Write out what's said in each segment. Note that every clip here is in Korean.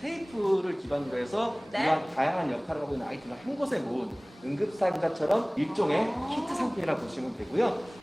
테이프를 기반으로 해서 네. 이러한 다양한 역할을 하고 있는 아이템을 한 곳에 모은 응급상자처럼 일종의 아. 키트 상품이라고 보시면 되고요.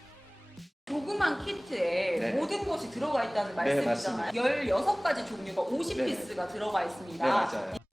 조그만 키트에 네. 모든 것이 들어가 있다는 네, 말씀이잖아요. 16가지 종류가 네. 50피스가 들어가 있습니다. 네, 맞아요.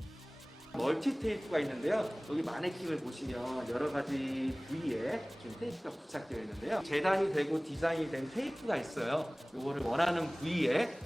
멀티 테이프가 있는데요. 여기 마네킹을 보시면 여러 가지 부위에 좀 테이프가 부착되어 있는데요. 재단이 되고 디자인이 된 테이프가 있어요. 요거를 원하는 부위에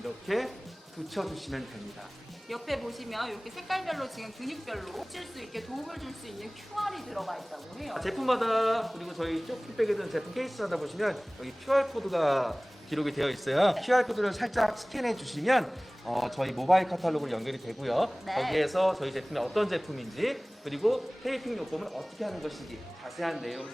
이렇게 붙여주시면 됩니다. 옆에 보시면 이렇게 색깔별로 지금 근육별로 붙일 수 있게 도움을 줄 수 있는 QR이 들어가 있다고 해요. 제품마다 그리고 저희 쇼핑백에 든 제품 케이스마다 보시면 여기 QR 코드가 기록이 되어 있어요. QR 코드를 살짝 스캔해 주시면 어, 저희 모바일 카탈로그로 연결이 되고요. 네. 거기에서 저희 제품이 어떤 제품인지 그리고 테이핑 요법을 어떻게 하는 것인지 자세한 내용을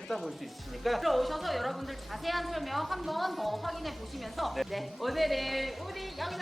찾아볼 수 있으니까 들어오셔서 여러분들 자세한 설명 한번 더 확인해 보시면서 네, 오늘은 우리 영희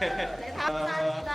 来他们仨吃